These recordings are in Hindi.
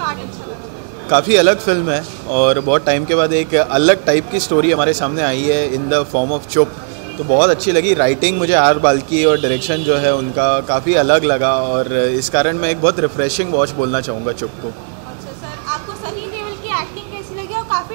अच्छा काफ़ी अलग फ़िल्म है और बहुत टाइम के बाद एक अलग टाइप की स्टोरी हमारे सामने आई है इन द फॉर्म ऑफ़ चुप। तो बहुत अच्छी लगी। राइटिंग मुझे आर बाल्की और डायरेक्शन जो है उनका काफ़ी अलग लगा और इस कारण मैं एक बहुत रिफ़्रेशिंग वॉच बोलना चाहूँगा चुप को। अच्छा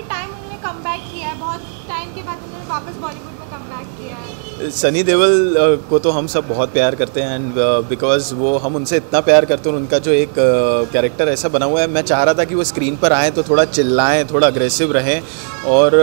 टाइम उन्होंने कम किया है। बहुत टाइम के बाद उन्होंने वापस बॉलीवुड में कम किया है। सनी uh, को तो हम सब बहुत प्यार करते हैं एंड बिकॉज़ वो हम उनसे इतना प्यार करते हैं उनका जो एक कैरेक्टर ऐसा बना हुआ है मैं चाह रहा था कि वो स्क्रीन पर आएँ तो थोड़ा चिल्लाएँ थोड़ा अग्रेसिव रहें और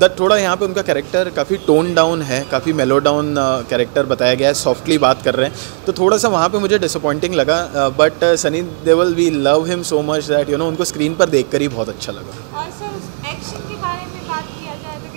दट थोड़ा यहाँ पे उनका कैरेक्टर काफ़ी टोन डाउन है काफ़ी मेलो डाउन कैरेक्टर बताया गया है सॉफ्टली बात कर रहे हैं। तो थोड़ा सा वहाँ पे मुझे डिसअपॉइंटिंग लगा but Sunny Deol we love him so much that you know उनको स्क्रीन पर देख कर ही बहुत अच्छा लगा। और सर एक्शन के बारे में बात किया जाए तो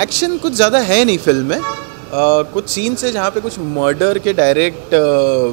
एक्शन कुछ ज़्यादा है नहीं फ़िल्म में। Uh, कुछ सीन्स है जहाँ पे कुछ मर्डर के डायरेक्ट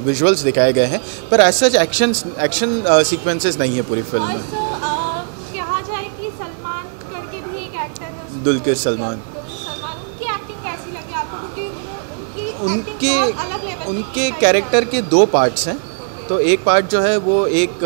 विजुअल्स uh, दिखाए गए हैं पर as such action action sequences नहीं है पूरी फ़िल्म में। सर कहा जाए कि सलमान करके भी एक एक्टर उसमें। दुलकर सलमान। उनकी एक्टिंग कैसी लगी आपको? क्योंकि वो- उनकी उनके acting बहुत अलग level की उनके कैरेक्टर के दो पार्ट्स हैं। तो एक पार्ट जो है वो एक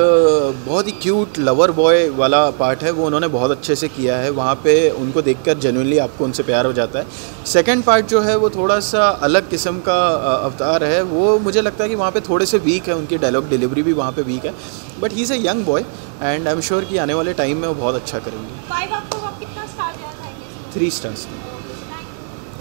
बहुत ही क्यूट लवर बॉय वाला पार्ट है वो उन्होंने बहुत अच्छे से किया है। वहाँ पे उनको देखकर जेनुअनली आपको उनसे प्यार हो जाता है। सेकंड पार्ट जो है वो थोड़ा सा अलग किस्म का अवतार है। वो मुझे लगता है कि वहाँ पे थोड़े से वीक है उनकी डायलॉग डिलीवरी भी वहाँ पे वीक है। But he is a young boy and I am sure कि आने वाले टाइम में वो बहुत अच्छा करेंगे। फाइव आपको आप कितना स्टार देना चाहेंगे थ्री स्टार्स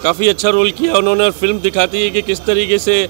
काफ़ी अच्छा रोल किया उन्होंने फ़िल्म दिखाती है कि किस तरीके से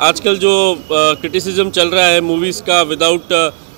आजकल जो क्रिटिसिज्म चल रहा है मूवीज़ का विदाउट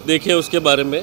देखे उसके बारे में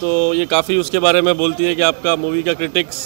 तो ये काफ़ी उसके बारे में बोलती है कि आपका मूवी का क्रिटिक्स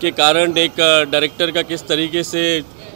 के कारण एक डायरेक्टर का किस तरीके से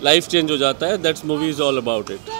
लाइफ चेंज हो जाता है that's movie is all about it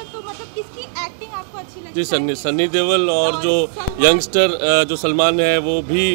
जी सन्नी सन्नी देवल और जो यंगस्टर जो सलमान है वो भी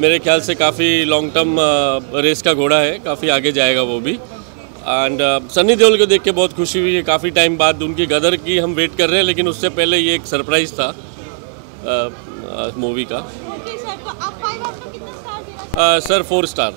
मेरे ख्याल से काफ़ी लॉन्ग टर्म रेस का घोड़ा है काफ़ी आगे जाएगा वो भी। एंड सनी देओल को देख के बहुत खुशी हुई है काफ़ी टाइम बाद उनकी गदर की हम वेट कर रहे हैं लेकिन उससे पहले ये एक सरप्राइज़ था मूवी का सर कितना स्टार देना अ, सर फोर स्टार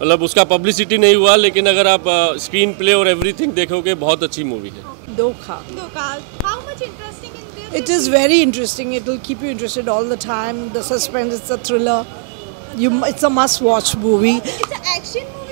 मतलब उसका पब्लिसिटी नहीं हुआ लेकिन अगर आप स्क्रीन प्ले और एवरीथिंग देखोगे बहुत अच्छी मूवी है Dokha. चाहेंगे how much interesting in this It is very interesting. It will keep you interested all the time. The suspense, it's a thriller. You, it's a must-watch movie. It's a action movie it's a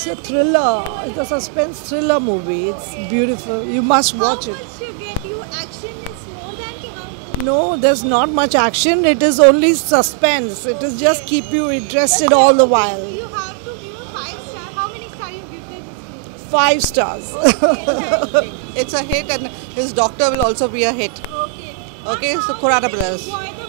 It's a thriller. It's a suspense thriller movie. It's beautiful. You must watch How it. much you get you action is more than कि No, there's not much action. It is only suspense. It is just keep you interested all the while. you have to give a five star. How many star you give this Five stars. movie? It's a hit, and his doctor will also be a hit. okay. Okay, so how Kurata did you Brothers. Enjoy the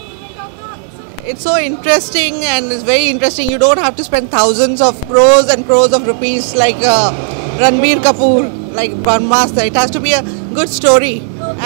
movement of the. It's so interesting and it's very interesting. You don't have to spend thousands of crores and crores of rupees like uh, Ranbir Kapoor, like Brahmastra. It has to be a good story.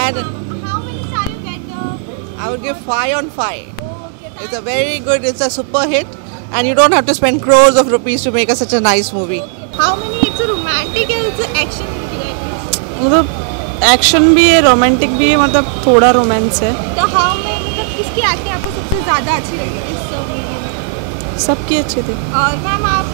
And How many star you get the? I would give five on five. Okay. It's a very good, it's a super hit, and you don't have to spend crores of rupees to make a, such a nice movie. How many? It's a romantic and it's an action movie. Like मतलब एक्शन भी है रोमांटिक भी है मतलब थोड़ा रोमांस है this. तो how many मतलब किसकी एक्टिंग आपको सबसे ज़्यादा अच्छी लगी इस मूवी में? सबकी अच्छी थी। और मैम आप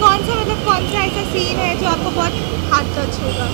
कौन सा मतलब कौन सा ऐसा सीन है जो आपको बहुत हाथ टच होगा?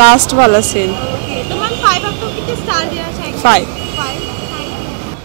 लास्ट वाला सीन ओके तो मैम फाइव आपको कितने स्टार देना चाहेंगे Five. फाइव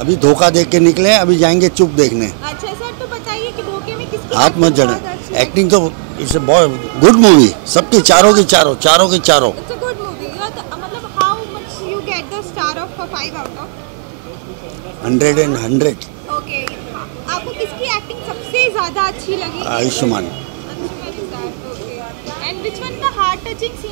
अभी धोखा देख के निकले हैं, अभी जाएँगे चुप देखने। अच्छा सर तो बताइए कि धोखे में किसकी हाथ मत जड़े? एक्टिंग तो इट्स बहुत गुड मूवी सबके चारों के चारों चारों के चारों। It's a good movie. You are the, मतलब how much you get the star of a five out of? Hundred and hundred. Ayushmann.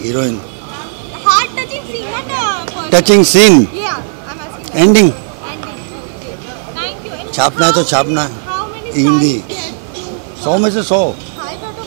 Heroine touching scene ending छापना है तो छापना हिंदी। सौ में से सौ।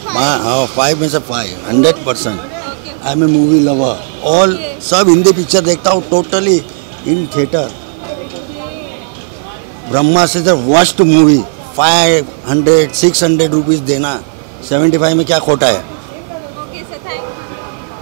हाँ हाँ फाइव में से five hundred percent I am a movie lover all सब हिंदी पिक्चर देखता हूँ टोटली इन थिएटर ब्रह्मा से the worst movie five hundred six hundred rupees देना सेवेंटी फाइव में क्या खोटा है.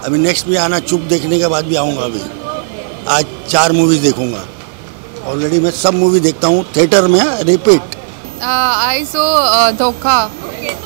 अभी नेक्स्ट भी आना चुप देखने के बाद भी आऊँगा अभी आज चार मूवीज़ देखूँगा ऑलरेडी मैं सब मूवी देखता हूँ थिएटर में repeat Uh, uh, you-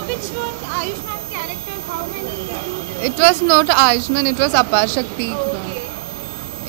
It was not Ayushman, it was Apar Shakti.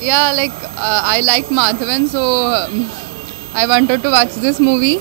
Yeah, like uh, I like Madhavan, so um, I wanted to watch this movie.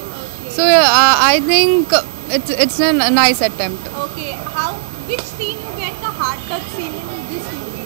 So uh, I think it's it's a n- nice attempt. Okay, how which scene you get the heart touch scene in this movie?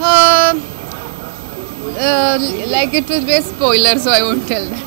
Uh, uh, like it will be a spoiler, so I won't tell that.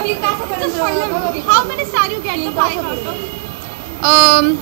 Okay, that's a spoiler movie. How many star you get the five out of? Um,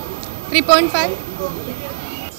3.5.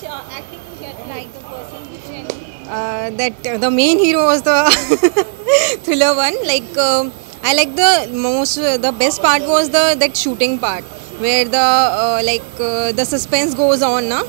Uh, acting you get like the person which uh, that uh, the main hero was the thriller one. Like um i like the most uh, the best part was the that shooting part where the uh, like uh, the suspense goes on na?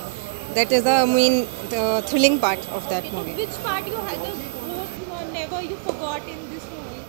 That is the main the thrilling part of that movie. Which part you had the most uh, never you forgot in this movie?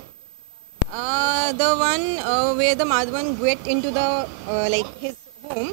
uh, the one uh, where the madhavan went into the uh, like his home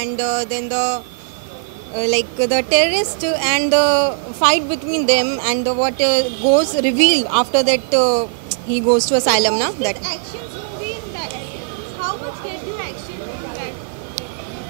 and uh, then the uh, like the terrorist and the fight between them and the, what uh, goes revealed after that uh, he goes to asylum na? That Actions movie in that. How much get you action in that?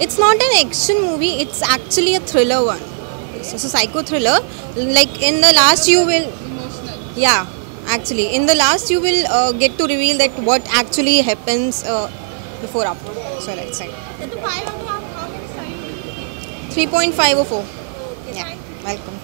it's not an action movie it's actually a thriller one. So, a psycho thriller. Like in the last you will yeah actually. In the last you will uh, get to reveal that what actually happens uh, before after. So let's say Three point five 3.504. Okay, yeah, welcome.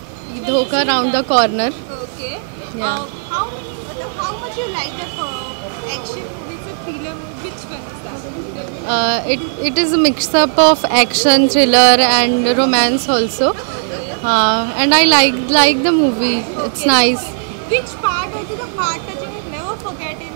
Dhoka around the corner. Okay. Yeah. Uh, how, many, how much you like the uh, action with a thriller? Which one is that? Uh, it, it is a mix up of action, thriller and romance also. Uh, and I like like the movie. Okay. It's nice. Which part is the part that you will never forget in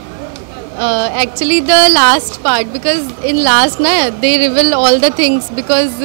uh, actually the last part because in last night they reveal all the things because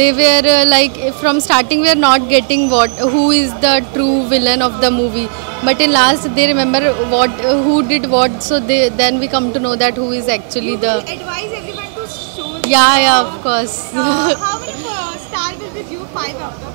they were uh, like from starting we are not getting what who is the true villain of the movie but in last they remember what uh, who did what so they then we come to know that who is actually the Advise everyone to show. yeah yeah of course Uh, how many uh, star will give you? Five out of.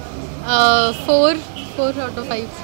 uh, four four out of five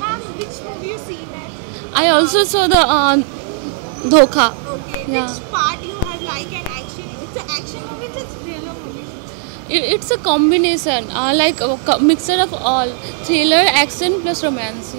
Ma'am, which movie you seen? I also saw the uh, Dhokha. Okay. Yeah. Which part it's a combination like mixer of all thriller action plus romance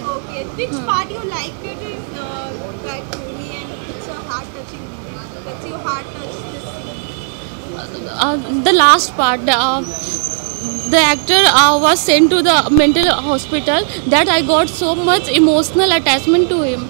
the last part the actor was send to the mental hospital that I got so much emotional attachment to him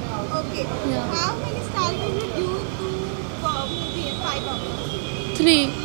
three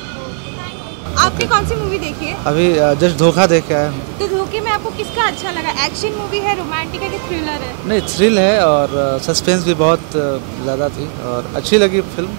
आपने कौन सी मूवी देखी है? अभी जस्ट धोखा देखे हूँ। तो धोखे में आपको किसका अच्छा लगा? एक्शन मूवी है रोमांटिक है कि थ्रिलर है? नहीं थ्रिल है और सस्पेंस भी बहुत ज़्यादा थी और अच्छी लगी फ़िल्म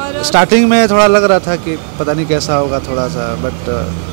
और स्टार्टिंग में थोड़ा लग रहा था कि पता नहीं कैसा होगा थोड़ा सा बट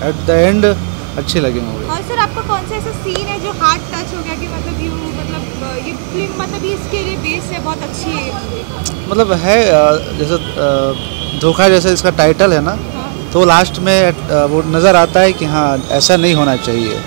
एट द एंड अच्छी लगी मूवी और सर आपका कौन सा ऐसा सीन है जो हार्ट टच हो गया कि मतलब यू मतलब ये फ़िल्म मतलब ये इसके लिए बेस है बहुत अच्छी है। मतलब है जैसे धोखा जैसे इसका टाइटल है ना तो लास्ट में वो नज़र आता है कि हाँ ऐसा नहीं होना चाहिए।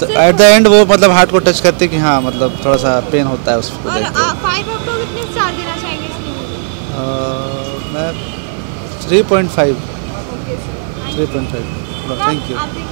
तो एट द एंड वो मतलब हार्ट को टच करते कि हाँ मतलब थोड़ा सा पेन होता है उसको और देख के फाइव आउट कितने स्टार देना चाहेंगे इस मूवी को मैं three point five three point five thank you